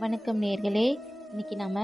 வணக்கம் நேர்களே. இன்னைக்கு நம்ம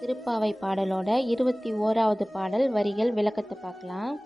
திருப்பாவை பாடலோட இருபத்தி ஓராவது பாடல் வரிகள் விளக்கத்தை பார்க்கலாம்.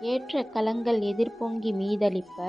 ஏற்ற கலங்கள் எதிர்பொங்கி மீதளிப்ப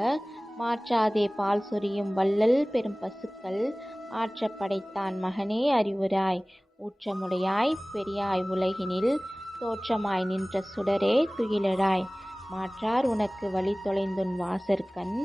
மாற்றாதே பால் சொரியும் வள்ளல் பெரும் பசுக்கள் ஆற்ற படைத்தான் மகனே அறிவுராய். ஊற்றமுடையாய் பெரியாய் உலகினில் தோற்றமாய் நின்ற சுடரே துயிலழாய் மாற்றார் உனக்கு வழி தொலைந்துன் வாசற்கண்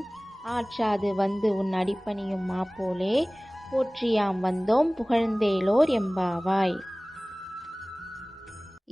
ஆற்றாது வந்து உன் அடிப்பணியும் மாப்போலே. போற்றியாம் வந்தோம் புகழ்ந்தேலோர் எம்பாவாய்.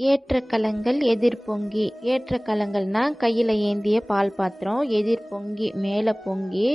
ஏற்ற கலங்கள் எதிர் பொங்கி ஏற்ற கலங்கள்னா கையில் ஏந்திய பால் பாத்திரம் எதிர் பொங்கி மேலே பொங்கி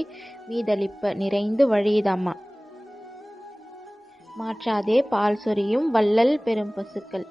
மீதளிப்ப நிறைந்து வழியுதாம்மா. மாற்றாதே பால் சொரியும் வள்ளல் பெரும் பசுக்கள்.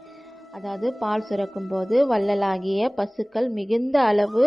அதாவது பால் சுரக்கும் போது வள்ளலாகிய பசுக்கள் மிகுந்த அளவு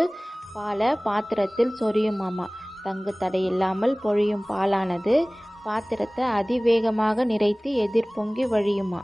பாலை பாத்திரத்தில் சொரியுமாமா தங்கு தடையில்லாமல் பொழியும் பாலானது பாத்திரத்தை அதிவேகமாக நிறைத்து எதிர்பொங்கி வழியுமா?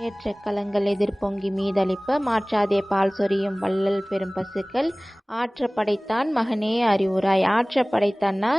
ஏற்ற கலங்கள் எதிர்பொங்கி மீதளிப்ப மாற்றாதே பால் சொரியும் வள்ளல் பெரும் பசுக்கள் ஆற்ற படைத்தான் மகனே அறிவுராய். ஆற்ற படைத்தான்னா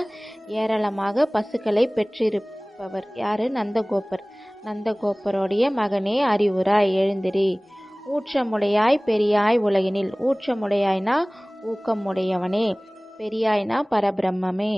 ஏராளமாக பசுக்களை பெற்றிருப்பவர் யாரு? நந்தகோபர் நந்தகோபருடைய மகனே அறிவுராய். எழுந்திரி. ஊற்றமுடையாய் பெரியாய் உலகினில். ஊற்றமுடையாய்னா ஊக்கமுடையவனே. பெரியாய்னா பரபிரம்மே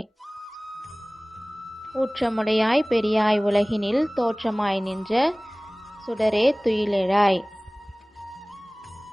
ஊற்றமுடையாய் பெரியாய் உலகினில் தோற்றமாய் நின்ற சுடரே துயிலெழாய்.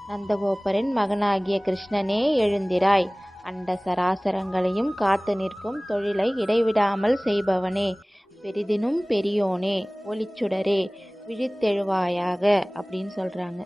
நந்தகோபரின் மகனாகிய கிருஷ்ணனே எழுந்திராய். அண்ட சராசரங்களையும் காத்து நிற்கும் தொழிலை இடைவிடாமல் செய்பவனே. பெரிதினும் பெரியோனே ஒளிச்சுடரே விழித்தெழுவாயாக அப்படின்னு சொல்றாங்க.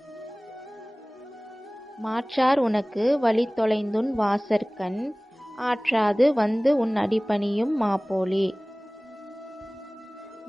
மாற்றார் உனக்கு வழி தொலைந்துன் வாசற்கண் ஆற்றாது வந்து உன் அடிப்பணியும் மாப்போலி.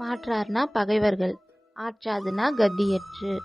மாற்றார்னா பகைவர்கள். ஆற்றாதுனா கதியற்று.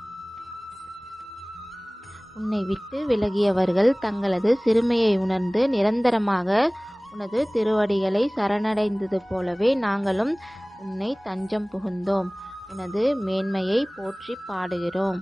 உன்னை விட்டு விலகியவர்கள் தங்களது சிறுமையை உணர்ந்து நிரந்தரமாக உனது திருவடிகளை சரணடைந்தது போலவே நாங்களும் உன்னை தஞ்சம் புகுந்தோம். உனது மேன்மையை போற்றி பாடுகிறோம்.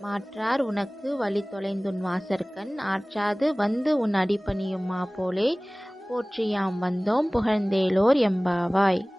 மாற்றார் உனக்கு வழி தொலைந்துன் வாசற்கண். ஆற்றாது வந்து உன் அடிப்பணியும்மா போலே. போற்றியாம் வந்தோம். புகழ்ந்தேலோர் எம்பாவாய்.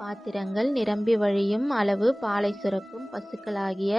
பாத்திரங்கள் நிரம்பி வழியும் அளவு பாலை சுரக்கும் பசுக்களாகிய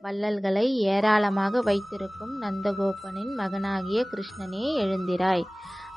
வள்ளல்களை ஏராளமாக வைத்திருக்கும் நந்தகோபனின் மகனாகிய கிருஷ்ணனே எழுந்திராய்.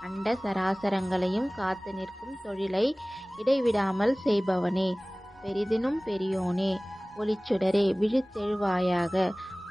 அண்ட சராசரங்களையும் காத்து நிற்கும் தொழிலை இடைவிடாமல் செய்பவனே பெரிதினும் பெரியோனே ஒளிச்சுடரே விழித்தெழுவாயாக.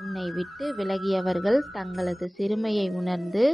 உன்னை விட்டு விலகியவர்கள் தங்களது சிறுமையை உணர்ந்து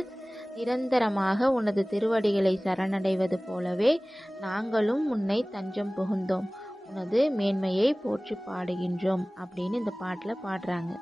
நிரந்தரமாக உனது திருவடிகளை சரணடைவது போலவே நாங்களும் உன்னை தஞ்சம் புகுந்தோம். உனது மேன்மையை போற்றி பாடுகின்றோம் அப்படின்னு இந்த பாட்டில் பாடுறாங்க.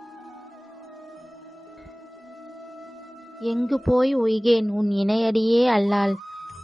எங்கு போய் உய்கேன் உன் இணையடியே அல்லால்?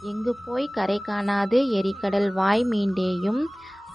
எங்கு போய் கரை காணாது எரிக்கடல் வாய் மீண்டேயும்?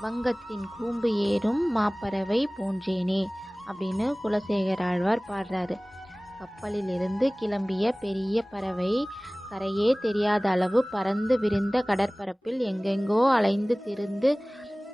வங்கத்தின் கூம்பு ஏறும் மாப்பறவை போன்றேனே அப்படின்னு குலசேகர் ஆழ்வார் பாடுறாரு. கப்பலிலிருந்து கிளம்பிய பெரிய பறவை கரையே தெரியாத அளவு பறந்து விரிந்த கடற்பரப்பில் எங்கெங்கோ அலைந்து திரிந்து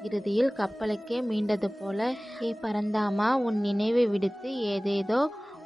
இறுதியில் கப்பலுக்கே மீண்டது போல ஏ பரந்தாமா உன் நினைவை விடுத்து ஏதேதோ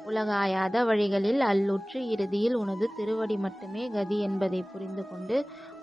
உலகாயாத வழிகளில் அல்லுற்று இறுதியில் உனது திருவடி மட்டுமே கதி என்பதை புரிந்து கொண்டு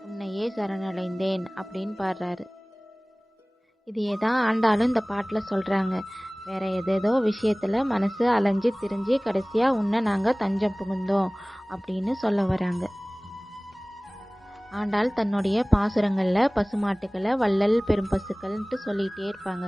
உன்னையே சரணடைந்தேன் அப்படின்னு பாடுறாரு. இதையே தான் ஆண்டாலும் இந்த பாட்டில் சொல்கிறாங்க வேற எதேதோ விஷயத்தில் மனசு அலைஞ்சு திரிஞ்சு கடைசியாக உன்னை நாங்கள் தஞ்சம் புகுந்தோம் அப்படின்னு சொல்ல வராங்க. ஆண்டாள் தன்னுடைய பாசுரங்களில் பசுமாட்டுக்களை வள்ளல் பெரும் பசுக்கள்ன்ட்டு சொல்லிகிட்டே இருப்பாங்க.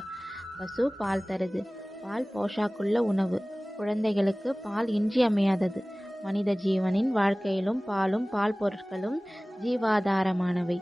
பசு பால் தருது. பால் போஷாக்குள்ள உணவு. குழந்தைகளுக்கு பால் இன்றியமையாதது மனித ஜீவனின் வாழ்க்கையிலும் பாலும் பால் பொருட்களும் ஜீவாதாரமானவை.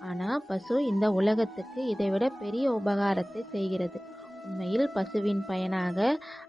ஆனால் பசு இந்த உலகத்துக்கு இதைவிட பெரிய உபகாரத்தை செய்கிறது. உண்மையில் பசுவின் பயனாக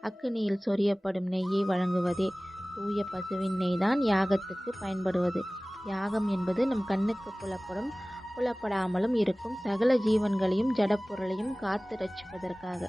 அக்கினியில் சொரியப்படும் நெய்யை வழங்குவதே. தூய பசுவின் நெய் தான் யாகத்துக்கு பயன்படுவது. யாகம் என்பது நம் கண்ணுக்கு புலப்படும் புலப்படாமலும் இருக்கும் சகல ஜீவன்களையும் ஜடப்பொருளையும் காத்து ரட்சிப்பதற்காக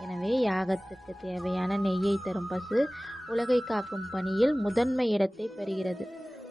எனவே யாகத்துக்கு தேவையான நெய்யை தரும் பசு உலகை காக்கும் பணியில் முதன்மை இடத்தை பெறுகிறது.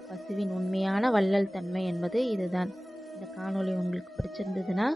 பசுவின் உண்மையான வள்ளல் தன்மை என்பது இதுதான். இந்த காணொளி உங்களுக்கு பிடிச்சிருந்ததுன்னா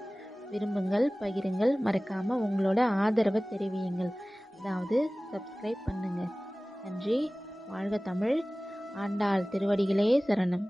விரும்புங்கள் பகிருங்கள் மறக்காமல் உங்களோட ஆதரவை தெரிவியுங்கள். அதாவது சப்ஸ்கிரைப் பண்ணுங்கள் நன்றி. வாழ்க தமிழ். ஆண்டாள் திருவடிகளே சரணம்.